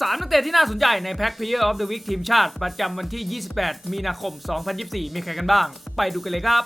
3นักเตะที่น่าสนใจในแพ็ค Player of the Week ทีมชาติ ประจำวันที่ 28 มีนาคม 2024 มีใครกันบ้าง ไปดูกันเลยครับ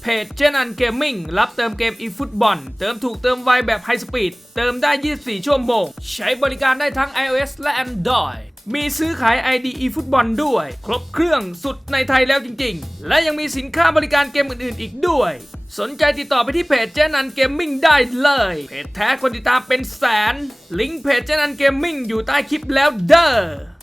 เพจเจนันเกมมิ่งรับเติมเกมอีฟุตบอลเติมถูกเติมไวแบบไฮสปีดเติมได้ 24 ชั่วโมง ใช้บริการได้ทั้ง iOS และ Android มีซื้อขาย ID อีฟุตบอลด้วย ครบเครื่องสุดในไทยแล้วจริง ๆ และยังมีสินค้าบริการเกมอื่น ๆ อีกด้วย สนใจติดต่อไปที่เพจเจนันเกมมิ่งได้เลย เพจแท้คนติดตามเป็นแสน ลิงก์เพจเจนันเกมมิ่งอยู่ใต้คลิปแล้วเด้อ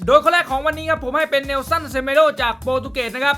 โดยคนแรกของวันนี้ครับผมให้เป็นเนลสันเซเมโดจากโปรตุเกสนะครับ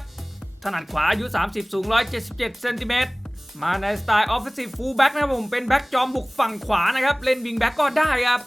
ถนัดขวาอายุ 30 สูง 177เซนติเมตร มาในสไตล์ออฟฟิศฟูลแบ็กนะครับผม เป็นแบ็กจอมบุกฝั่งขวานะครับ เล่นวิงแบ็กก็ได้ครับ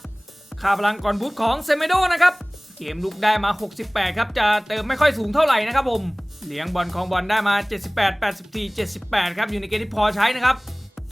ค่าพลังก่อนบูทของเซเมโดนะครับ เกมลุกได้มา 68 ครับจะเติมไม่ค่อยสูงเท่าไหร่นะครับผมเลี้ยงบอลของบอลได้มา 78 84 78 ครับอยู่ในเกมที่พอใช้นะครับ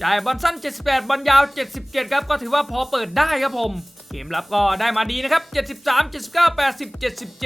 จ่ายบอลสั้น 78 บอลยาว 77 ครับก็ถือว่าพอเปิดได้ครับผม เกมรับก็ได้มาดีนะครับ 73 79 80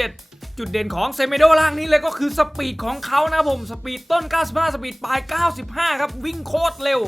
77 จุดเด่นของเซเมโดล่างนี้เลยก็คือสปีดของเขานะครับผมสปีดต้น 95 สปีดปลาย 95 ครับวิ่งโคตรเร็ว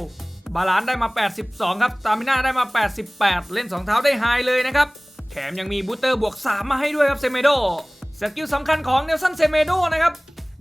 บาลานได้มา 82 ครับตามิน่าได้มา 88 เล่น 2 เท้าได้ไฮเลยนะครับ แถมยังมีบูสเตอร์บวก 3 มาให้ด้วยครับเซเมโดสกิลสำคัญของเนลสันเซเมโดนะครับ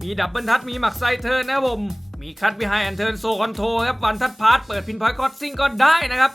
มีดับเบิลทัชมีหมักไซเทิร์นนะครับผม มีคัตบิไฮแอนเทิร์นโซคอนโทรครับวันทัชพาร์ตเปิดพินพอยต์คอสซิ่งก็ได้นะครับ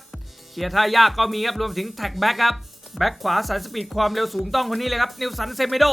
เคลียร์ท่ายากก็มีครับรวมถึงแท็กแบ็กครับแบ็กขวาสายสปีดความเร็วสูงต้องคนนี้เลยครับนิวสันเซเมโด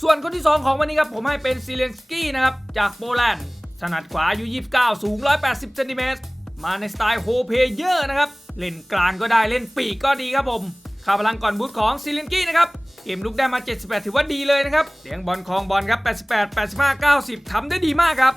ส่วนคนที่ 2 ของวันนี้ครับผมให้เป็นซีเลนสกี้นะครับจากโปแลนด์ถนัดขวาอายุ29 สูง 180เซนติเมตรมาในสไตล์โฮเพเยอร์นะครับ เล่นกลางก็ได้เล่นปีกก็ดีครับผม ค่าพลังก่อนบูทของซีเลนกี้นะครับ เกมลุกได้มา 78 ถือว่าดีเลยนะครับเลี้ยงบอลคลองบอลครับ 88 85 90ทำได้ดีมากครับ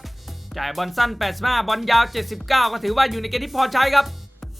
จ่ายบอลสั้น 85 บอลยาว 79 ก็ถือว่าอยู่ในเกณฑ์ที่พอใช้ครับ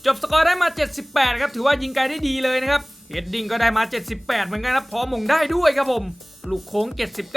จบสกอร์ได้มา 78 ครับ ถือว่ายิงไกลได้ดีเลยนะครับ เฮดดิ้งก็ได้มา 78 เหมือนกันครับพอมงได้ด้วยครับผม ลูกโค้ง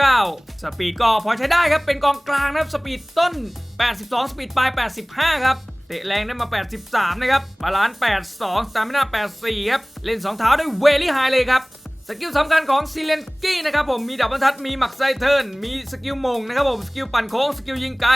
79 สปีดก็พอใช้ได้ครับ เป็นกองกลางนะครับ สปีดต้น 82 สปีดปลาย 85 ครับ เตะแรงได้มา 83 นะครับ บาลานซ์ 82 สตามิน่า 84 ครับ เล่น 2 เท้าได้เวลี่ไฮเลยครับ สกิลสำคัญของซีเลนกี้นะครับผม มีดับบเบิลทัชมีหมักไซเทิร์น มีสกิลมงนะครับผม สกิลปั่นโค้ง สกิลยิงไกล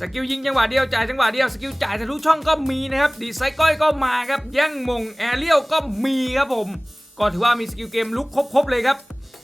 สกิลยิงจังหวะเดียว จ่ายจังหวะเดียว สกิลจ่ายทะลุช่องก็มีนะครับ ดีไซน์ก้อยก็มาครับ แย่งมง แอเรียลก็มีครับผม ก็ถือว่ามีสกิลเกมลุกครบๆเลยครับ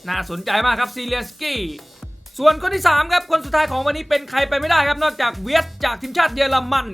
น่าสนใจมากครับซีเลียสกี้ส่วนคนที่ 3 ครับ คนสุดท้ายของวันนี้เป็นใครไปไม่ได้ครับ นอกจากเวียสจากทีมชาติเยอรมัน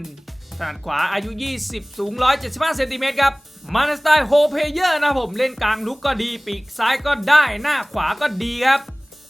ถนัดขวาอายุ 20 สูง 175 เซนติเมตรครับ มาในสไตล์โฮเพเยอร์นะผมเล่นกลางลุกก็ดี ปีกซ้ายก็ได้หน้าขวาก็ดีครับ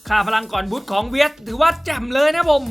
ค่าพลังก่อนบูทของเวียสถือว่าแจ่มเลยนะผม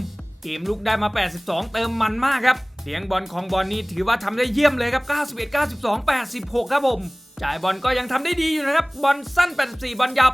เกมลุกได้มา 82 เติมมันมากครับเลี้ยงบอลของบอลนี่ถือว่าทำได้เยี่ยมเลยครับ 91 92 86 ครับผม จ่ายบอลก็ยังทำได้ดีอยู่นะครับ บอลสั้น 84 บอลยาว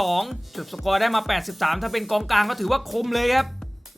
82 จุดสกอร์ได้มา 83 ถ้าเป็นกองกลางก็ถือว่าคมเลยครับ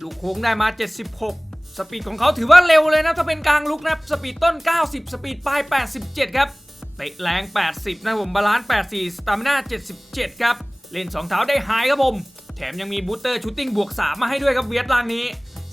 ลูกโค้งได้มา 76 สปีดของเขาถือว่าเร็วเลยนะ ถ้าเป็นกลางลุกนะสปีดต้น 90 สปีดปลาย 87 ครับเตะแรง 80 นะผมบาลานซ์84 สตามิน่า 77 ครับ เล่น 2 เท้าได้ไฮครับผม แถมยังมีบูสเตอร์ชูตติ้งบวก 3 มาให้ด้วยครับเวียดล่างนี้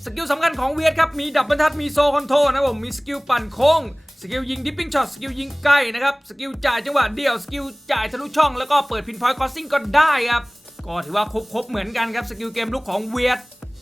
สกิลสำคัญของเวียดครับ มีดับบิลทัชมีโซคอนโทรนะผม มีสกิลปั่นโค้ง สกิลยิงดิปปิ้งช็อต สกิลยิงใกล้นะครับ สกิลจ่ายจังหวะเดี่ยว สกิลจ่ายทะลุช่อง แล้วก็เปิดพินพอยต์คอสซิ่งก็ได้ครับ ก็ถือว่าครบๆเหมือนกันครับ สกิลเกมลุกของเวียด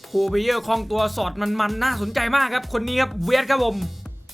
โคเบเยอร์คล่องตัวสอดมันๆนน่าสนใจมากครับ คนนี้ครับเวียดครับผม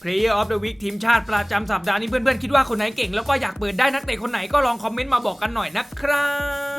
Player of the Week ทีมชาติประจำสัปดาห์นี้เพื่อนๆ คิดว่าคนไหนเก่งแล้วก็อยากเปิดได้นักเตะคนไหนก็ลองคอมเมนต์มาบอกกันหน่อยนะครับ